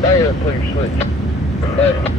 Negative, please switch.